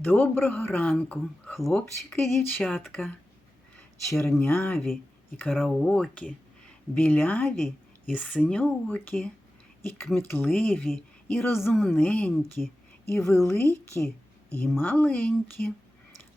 Доброго ранку, хлопчики і дівчатка, черняві і караокі, біляві і синьоокі, і кмітливі, і розумненькі, і великі, і маленькі.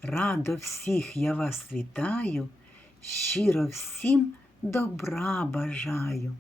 Радо всіх я вас вітаю, щиро всім добра бажаю.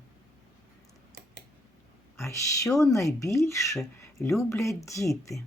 А що найбільше люблять діти?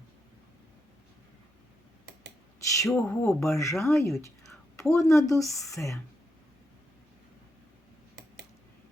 Чого бажають понад усе?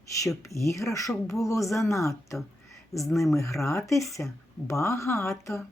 Щоб іграшок було занадто, з ними гратися багато.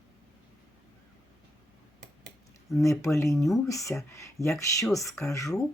Не полінюся, якщо скажу,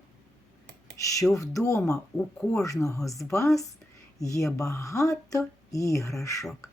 що вдома у кожного з вас є багато іграшок.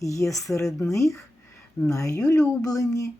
Є серед них найулюблені,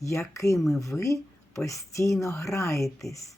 якими ви постійно граєтесь.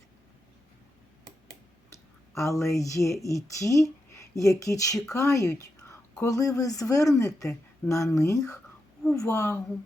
Але є і ті, які чекають, коли ви звернете на них увагу.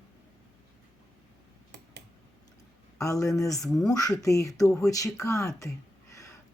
Але не змушуйте їх довго чекати,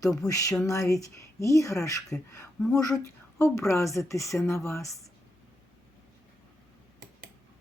тому що навіть іграшки можуть образитися на вас.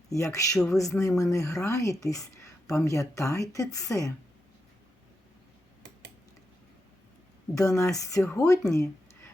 Якщо ви з ними не граєтесь, пам'ятайте це. До нас сьогодні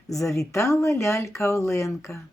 завітала лялька Оленка.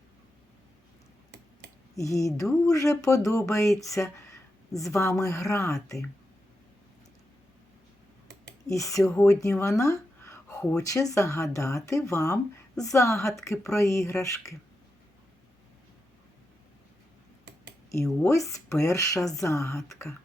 Їй дуже подобається з вами грати. І сьогодні вона хоче загадати вам загадки про іграшки. І ось перша загадка.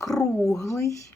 Круглий,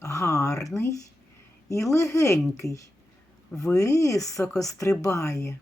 гарний і легенький, високо стрибає.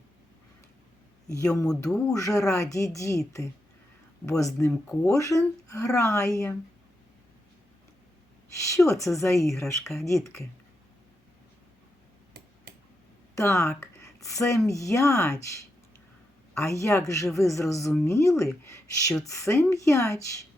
Йому дуже раді діти, бо з ним кожен грає. Що це за іграшка, дітки? Так, це м'яч. А як же ви зрозуміли, що це м'яч?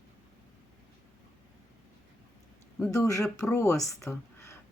Дуже просто,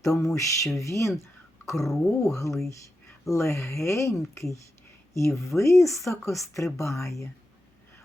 тому що він круглий, легенький і високо стрибає.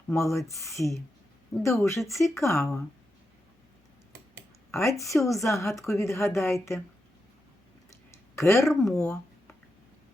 Молодці, дуже цікаво. А цю загадку відгадайте. Кермо,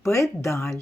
педаль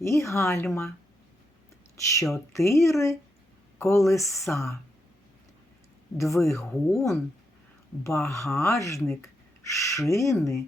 і гальма чотири колеса, двигун, багажник, шини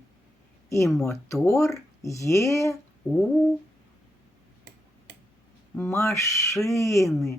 і мотор є у машини.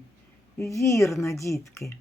Вірно, дітки.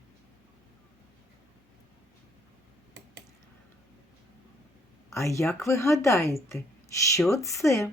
А як ви гадаєте, що це?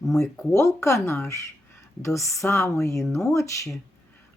Миколка наш до самої ночі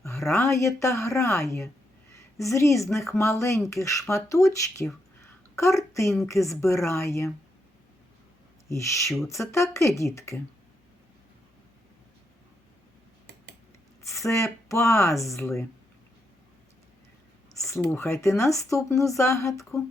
грає та грає, з різних маленьких шматочків картинки збирає. І що це таке, дітки? Це пазли. Слухайте наступну загадку.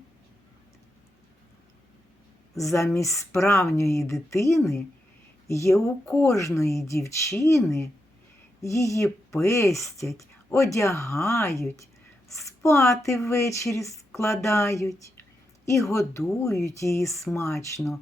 Замість справньої дитини є у кожної дівчини, її пестять, одягають, спати ввечері складають і годують її смачно.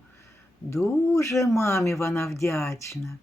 Дуже мамі вона вдячна.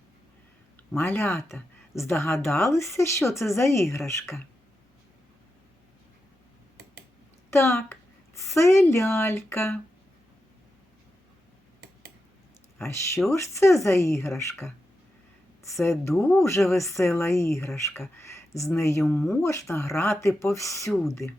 Малята, здогадалися, що це за іграшка? Так, це лялька. А що ж це за іграшка? Це дуже весела іграшка. З нею можна грати повсюди.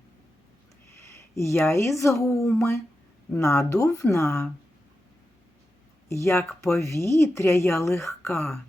Я із гуми надувна, як повітря я легка.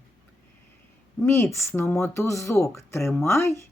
Міцно мотузок тримай,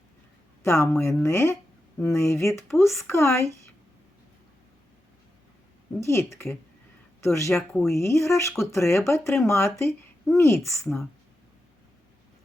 та мене не відпускай. Дітки, Тож яку іграшку треба тримати міцно?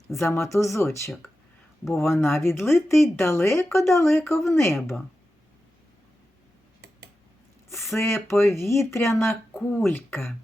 За мотузочок. Бо вона відлетить далеко-далеко в небо. Це повітряна кулька.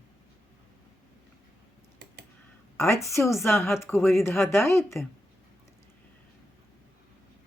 А цю загадку ви відгадаєте?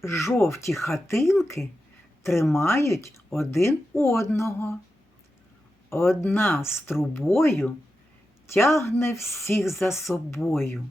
Жовті хатинки тримають один одного. Одна з трубою тягне всіх за собою.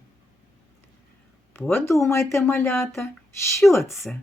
Подумайте, малята, що це?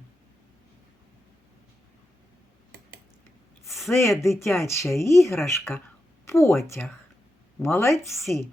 Це дитяча іграшка потяг. Молодці.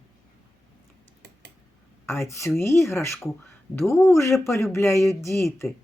А цю іграшку дуже полюбляють діти,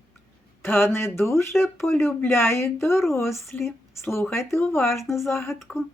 та не дуже полюбляють дорослі. Слухайте уважно загадку.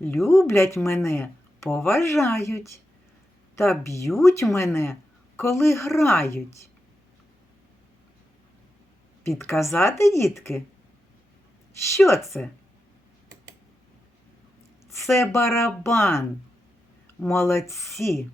Люблять мене, поважають, та б'ють мене, коли грають. Підказати, дітки? Що це? Це барабан. Молодці.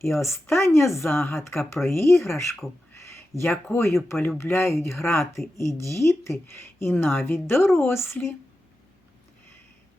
І остання загадка про іграшку, якою полюбляють грати і діти, і навіть дорослі.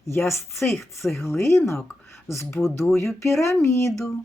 Я з цих цеглинок збудую піраміду,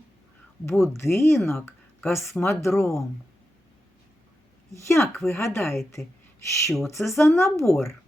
будинок, космодром. Як ви гадаєте, що це за набор?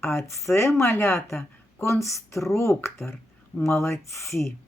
А це малята конструктор. Молодці.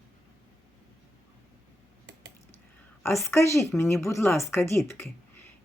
А скажіть мені, будь ласка, дітки,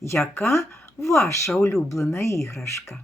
яка ваша улюблена іграшка?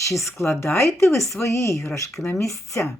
Чи складаєте ви свої іграшки на місця?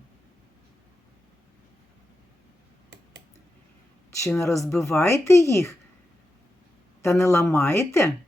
Чи не розбиваєте їх та не ламаєте?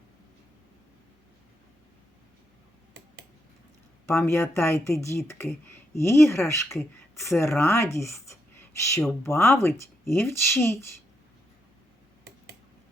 Пам'ятайте, дітки, іграшки це радість, що бавить і вчить.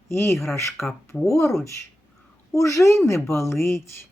Іграшка поруч уже й не болить.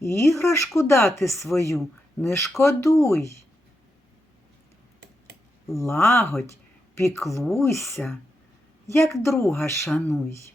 Іграшку дати свою не шкодуй. Лагодь, піклуйся, як друга шануй.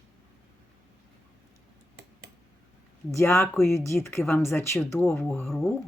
Дякую, дітки, вам за чудову гру.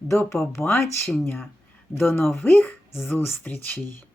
До побачення, до нових зустрічей!